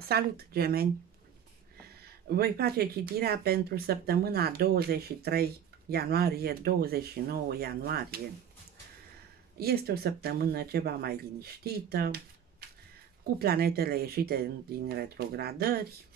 Salut, gemeni! Voi face citirea pentru săptămâna 23 ianuarie-29 ianuarie. Este o săptămână ceva mai liniștită, cu planetele ieșite din retrogradări.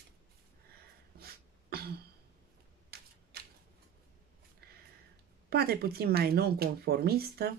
Poate puțin mai non-conformistă,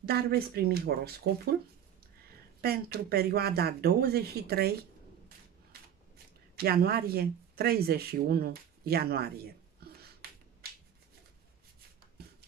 dar veți primi horoscopul pentru perioada 23 ianuarie 31 ianuarie.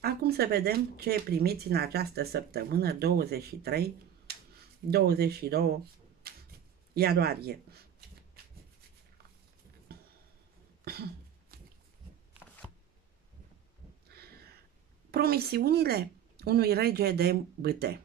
Acum să vedem ce primiți în această săptămână 23 22 ianuarie. Promisiunile unui rege de bâte.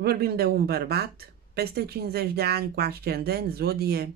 Vorbim de un bărbat peste 50 de ani cu ascendent, zodie,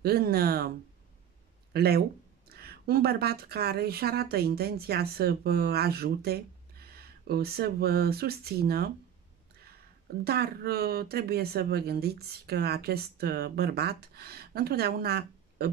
în uh, leu, un bărbat care își arată intenția să vă ajute, uh, să vă susțină, dar uh, trebuie să vă gândiți că acest uh, bărbat întotdeauna uh,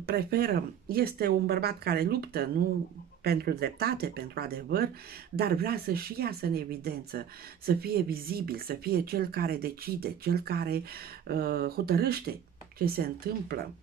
preferă, este un bărbat care luptă, nu pentru dreptate, pentru adevăr, dar vrea să-și iasă în evidență, să fie vizibil, să fie cel care decide, cel care uh, hotărăște ce se întâmplă,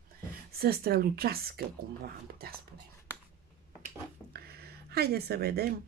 să strălucească, cumva am putea spune. Haideți să vedem.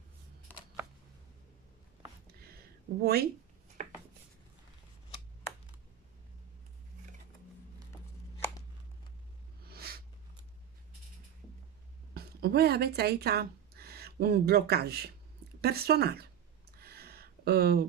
Voi voi aveți aici un blocaj personal. Uh,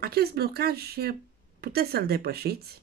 acest blocaj puteți să-l depășiți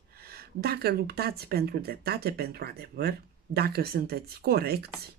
dacă luptați pentru dreptate, pentru adevăr, dacă sunteți corecți,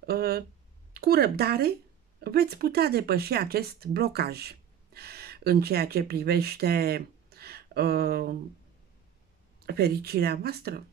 uh, cu răbdare veți putea depăși acest blocaj în ceea ce privește uh, fericirea voastră.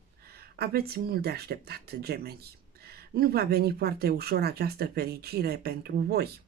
Aveți mult de așteptat, gemeni nu va veni foarte ușor această fericire pentru voi.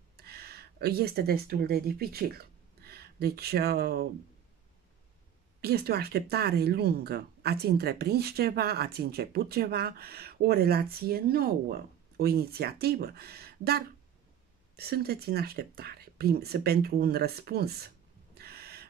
Este destul de dificil. Deci, uh, este o așteptare lungă. Ați întreprins ceva, ați început ceva, o relație nouă, o inițiativă, dar sunteți în așteptare prim, pentru un răspuns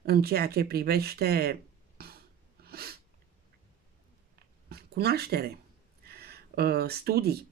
în ceea ce privește cunoaștere, uh, studii,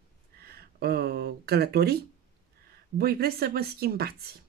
Uh, călătorii, voi vreți să vă schimbați.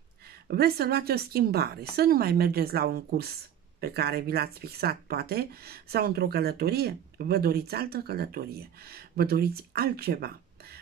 Vreți să luați o schimbare, să nu mai mergeți la un curs pe care vi l-ați fixat, poate, sau într-o călătorie. Vă doriți altă călătorie, vă doriți altceva.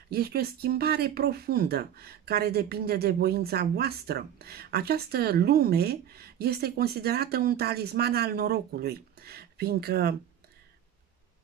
Este o schimbare profundă care depinde de voința voastră. Această lume este considerată un talisman al norocului, fiindcă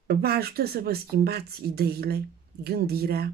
vă ajută să vă schimbați ideile, gândirea,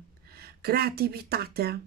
creativitatea,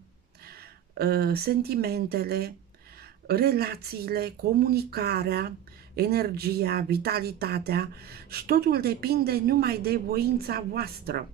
ă, sentimentele, relațiile, comunicarea, energia, vitalitatea și totul depinde numai de voința voastră.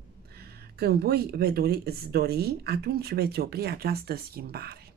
Când voi veți dori, atunci veți opri această schimbare.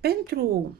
Pentru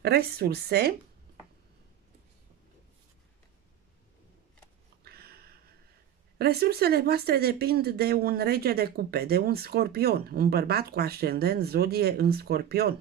resurse, Resursele voastre depind de un rege de cupe, de un scorpion, un bărbat cu ascendent zodie în scorpion.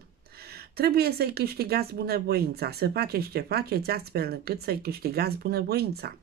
Trebuie să-i câștigați bunăvoința, să faceți ce faceți astfel încât să-i câștigați bunăvoința.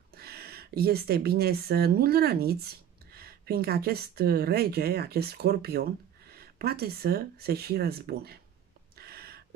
Este bine să nu-l răniți, fiindcă acest rege, acest scorpion, poate să se și răzbune.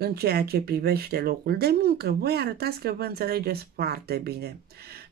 În ceea ce privește locul de muncă, voi arătați că vă înțelegeți foarte bine,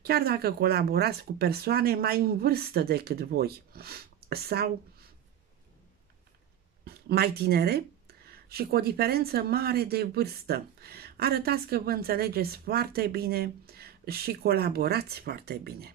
chiar dacă colaborați cu persoane mai în vârstă decât voi sau mai tinere și cu o diferență mare de vârstă. Arătați că vă înțelegeți foarte bine și colaborați foarte bine.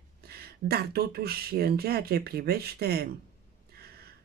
Dar totuși, în ceea ce privește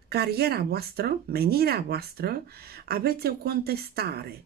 cariera voastră, menirea voastră, aveți o contestare,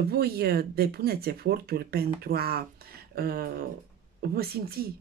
voi uh, depuneți eforturi pentru a uh, vă simți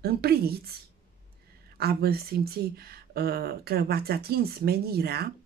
împliniți, a vă simți uh, că v-ați atins menirea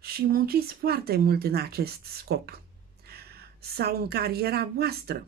și munciți foarte mult în acest scop. sau în cariera voastră.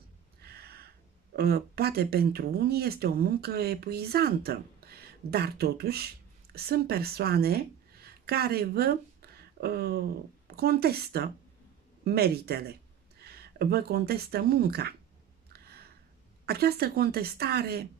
Uh, poate pentru unii este o muncă epuizantă, dar totuși sunt persoane care vă uh, contestă meritele, vă contestă munca. Această contestare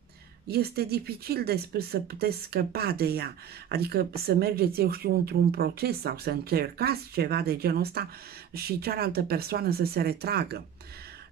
este dificil de spus să puteți scăpa de ea, adică să mergeți, eu știu, într-un proces sau să încercați ceva de genul ăsta și cealaltă persoană să se retragă.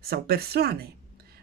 Sau persoane.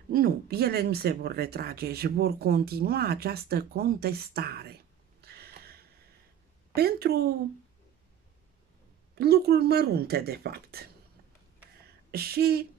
Nu, ele nu se vor retrage și vor continua această contestare. Pentru lucruri mărunte, de fapt. Și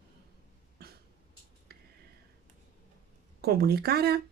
comunicarea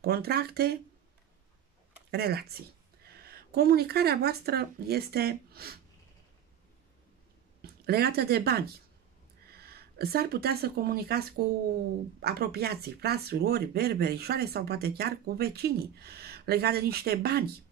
contracte, relații. Comunicarea voastră este legată de bani. S-ar putea să comunicați cu apropiații, frați, surori, berberișoare sau poate chiar cu vecinii, legat de niște bani.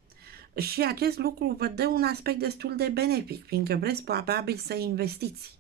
Și acest lucru vă dă un aspect destul de benefic, fiindcă vreți probabil să investiți.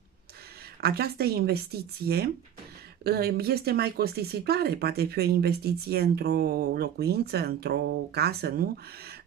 Această investiție este mai costisitoare, poate fi o investiție într-o locuință, într-o casă, nu?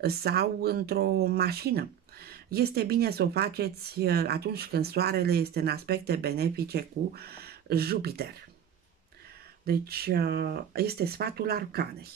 Sau într-o mașină. Este bine să o faceți uh, atunci când soarele este în aspecte benefice cu Jupiter. Deci uh, este sfatul arcanei.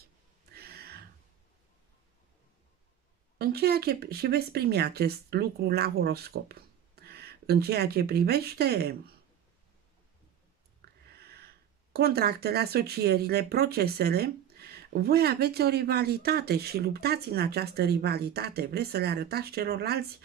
În ceea ce, și veți primi acest lucru la horoscop. În ceea ce privește contractele, asocierile, procesele, voi aveți o rivalitate și luptați în această rivalitate. Vreți să le arătați celorlalți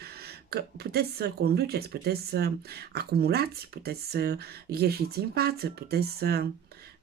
că puteți să conduceți, puteți să acumulați, puteți să ieșiți în față, puteți să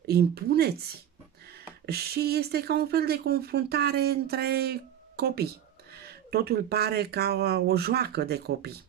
impuneți. Și este ca un fel de confruntare între copii. Totul pare ca o, o joacă de copii.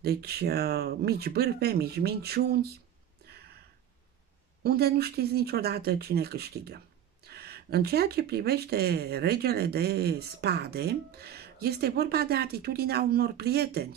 Deci, uh, mici bârfe, mici minciuni, unde nu știți niciodată cine câștigă. În ceea ce privește regele de spade, este vorba de atitudinea unor prieteni,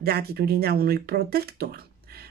de atitudinea unui protector,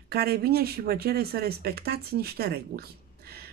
care vine și vă cere să respectați niște reguli.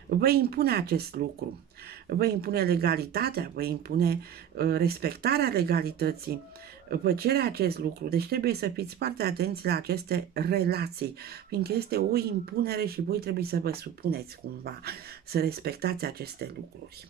Vă impune acest lucru, vă impune legalitatea, vă impune uh, respectarea legalității, vă cere acest lucru, deci trebuie să fiți foarte atenți la aceste relații, fiindcă este o impunere și voi trebuie să vă supuneți cumva, să respectați aceste lucruri.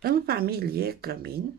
În familie, cămin,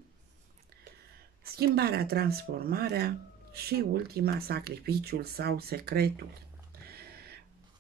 schimbarea, transformarea și ultima, sacrificiul sau secretul.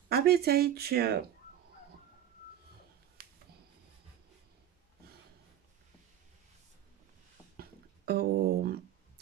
Aveți aici o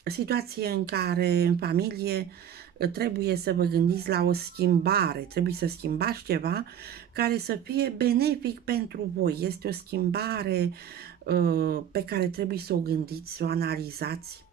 situație în care în familie uh, trebuie să vă gândiți la o schimbare, trebuie să schimbați ceva care să fie benefic pentru voi. Este o schimbare uh, pe care trebuie să o gândiți, să o analizați.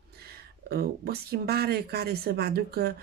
Uh, o schimbare care să vă aducă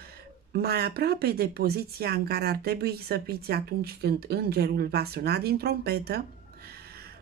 mai aproape de poziția în care ar trebui să fiți atunci când îngerul va suna din trompetă.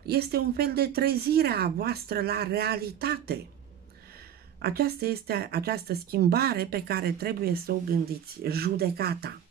Este un fel de trezire a voastră la realitate aceasta este această schimbare pe care trebuie să o gândiți, judecata.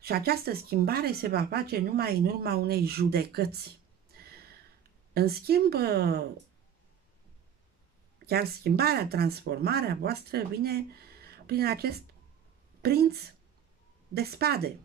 Și această schimbare se va face numai în urma unei judecăți. În schimb, chiar schimbarea, transformarea voastră vine prin acest prinț de spade.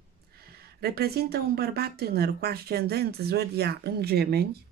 Reprezintă un bărbat tânăr cu ascendent zodia în gemeni,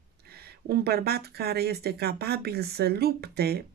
un bărbat care este capabil să lupte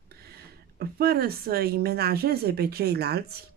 fără să îi menajeze pe ceilalți,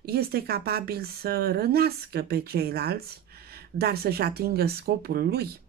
este capabil să rănească pe ceilalți, dar să-și atingă scopul lui,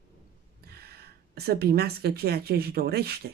să primească ceea ce își dorește.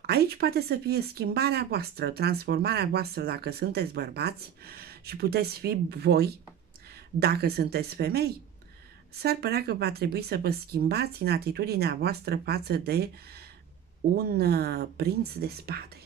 Aici poate să fie schimbarea voastră, transformarea voastră dacă sunteți bărbați și puteți fi voi dacă sunteți femei. S-ar părea că va trebui să vă schimbați în atitudinea voastră față de uh, un uh, prinț de spade.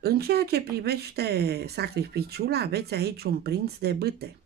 În ceea ce privește sacrificiul, aveți aici un prinț de bâte.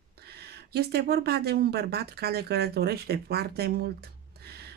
Este vorba de un bărbat care călătorește foarte mult.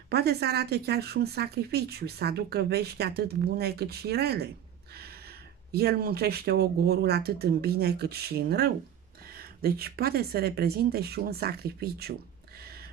Poate să arate chiar și un sacrificiu, să aducă vești atât bune cât și rele. El muncește ogorul atât în bine cât și în rău. Deci poate să reprezinte și un sacrificiu.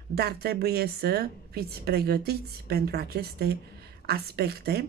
Dar trebuie să fiți pregătiți pentru aceste aspecte.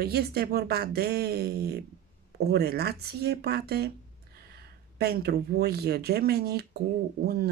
Este vorba de o relație, poate, pentru voi gemenii cu un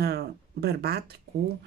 bărbat cu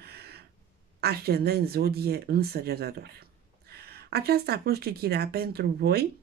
ascendent zodie însăgetător. Aceasta a fost citirea pentru voi.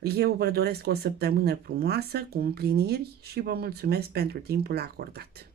Eu vă doresc o săptămână frumoasă, cu împliniri și vă mulțumesc pentru timpul acordat.